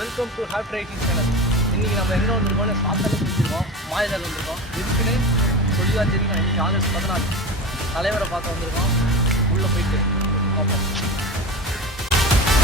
Welcome to hop writing channel இன்றைக்கி நம்ம எங்கே வந்திருக்கோம்னு சாப்பிட்டாலே பிடிச்சிருக்கோம் மாயதால் வந்திருக்கோம். எதுக்குன்னு சொல்லி தான் தெரியும். இன்றைக்கி ஆகஸ்ட் பதினாலு. தலைவரை பார்க்க வந்திருக்கோம். உள்ளே போயிட்டு பார்ப்போம்.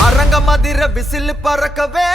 அரங்க மதிர விசில் பறக்கவே.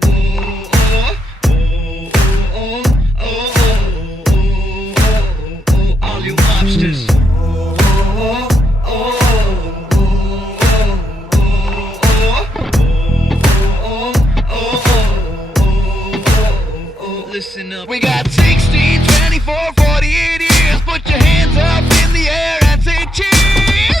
For 48 years. Put your hands up in the air and say cheers.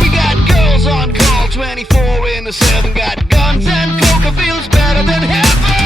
We got girls on call 24 in the 7. Got guns and coca feels better than heaven.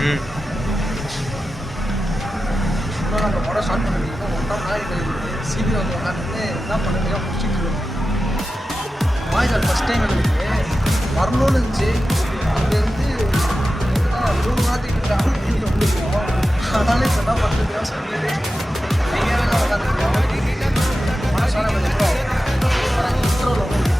Mm. நம்ம படம் ஸ்டார்ட் ஒன்றாம் நாள் வந்து உட்காந்து என்ன முடிச்சுட்டு இருக்கோம் ஃபஸ்ட் டைம் எனக்கு வரணும்னு இருந்துச்சு Bendito.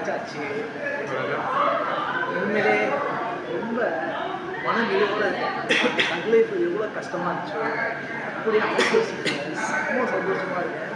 முடிச்சாச்சு உண்மையிலே ரொம்ப மன நிறைவோட தன் லைஃப் எவ்வளோ கஷ்டமாக இருந்துச்சு. அப்படி ரொம்ப சந்தோஷமாக இருக்கேன்.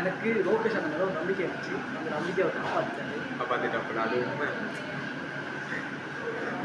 எனக்கு லோகேஷ் அந்த மேலே ஒரு நம்பிக்கை இருந்துச்சு அந்த நம்பிக்கையை அவர் காப்பாற்றிட்டாரு காப்பாத்திட்டாப்புல. அது உண்மை.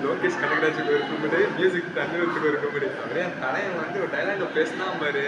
லோகேஷ் கனகராஜுக்கு இருக்கும்போது மியூசிக் தன்னுக்கு இருக்கும்போது அவரே என் தலையன் வந்து ஒரு டைலாக்ல பேசினா பாரு.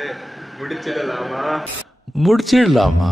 முடிச்சிடலாமா? முடிச்சிடலாமா?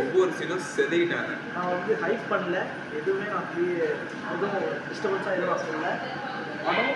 ஒவ்வொரு சீனும் செதுக்கிட்டாங்க. நான் வந்து ஹைப் பண்ணல. எதுவுமே நான் அப்படியே எதுவும் டிஸ்டர்பன்ஸாக எதுவும் நான் சொல்லல. படம்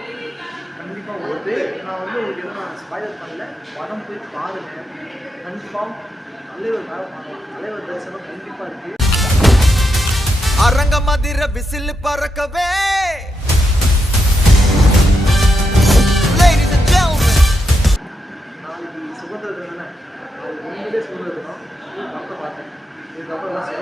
கண்டிப்பாக வருது நான் வந்து உங்களுக்கு எதுவும் நான் ஸ்பாய்லர் பண்ணல. படம் போய் பாருங்க. கன்ஃபார்ம் தலைவர் மேலே பார்க்கலாம். தலைவர் தரிசனம் கண்டிப்பாக இருக்குது அரங்க மதிர விசில் பறக்கவே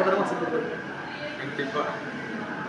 இதுக்கப்புறம் நான் சுதந்திரமாக சுதந்திரம் கண்டிப்பா.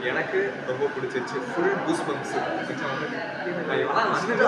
எனக்கு ரொம்ப பிடிச்சிருச்சு. ஃபுல் பூஸ் பம்ப்ஸ்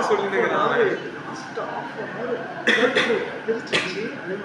சொல்லிட்டு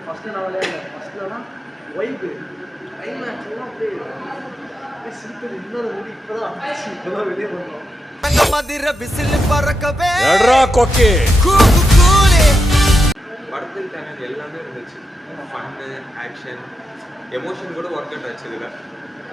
ஃபஸ்ட்டு நான் விளையாடல ஃபஸ்ட்லலாம் வைப்பு கிளைமேக்ஸ்லாம் அப்படியே சிரிப்பது இன்னொரு முடி இப்போ தான் வந்துச்சு. இப்போ தான் வெளியே அரங்க மதிர விசில் பறக்கவே. எட்ரா கொக்கி. கூக்கு கூலி படத்துக்கு தேவையான எல்லாமே இருந்துச்சு. ஃபன்னு ஆக்ஷன் எமோஷன் கூட ஒர்க் அவுட் ஆச்சு இதில்.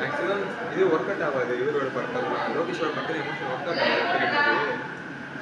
ஆக்சுவலாக இது ஒர்க் அவுட் ஆகாது இவரோட படத்தில் லோகேஷோட படத்தில் எமோஷன் ஒர்க் அவுட் ஆகாது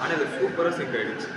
ஆனால் இது சூப்பராக சிங்க் ஆயிடுச்சு.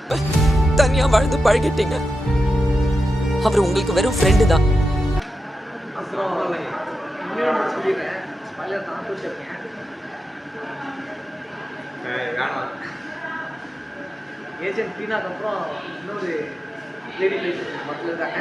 தனியா வாழ்ந்து பழகிட்டீங்க. அவர் உங்களுக்கு வெறும் ஃப்ரெண்டு தான். அப்புறம் சொல்லிடுறேன் வேணாம். ஏஜென்ட் டீனாக்கு அப்புறம் இன்னொரு லேடி லைஃப் படத்தில் இருக்காங்க.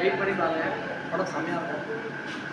வெயிட் பண்ணி பாருங்க. படம் செம்மையாக இருக்கும்.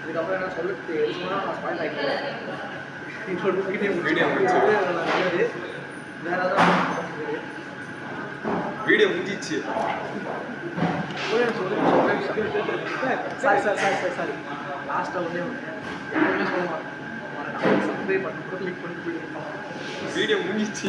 இதுக்கப்புறம் என்ன சொல்லுறது எது சொன்னால் நான் ஸ்பாயில். நல்லது? வேறு ஏதாவது வீடியோ முடிஞ்சிச்சு. Sorry sorry sorry sorry sorry லாஸ்ட்டாக ஒன்றே ஒன்று எப்பவுமே சொல்ல மாட்டேன். சப்ஸ்கிரைப் பண்ணி. கிளிக் பண்ணி. வீடியோ முடிஞ்சிச்சு.